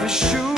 the shoes.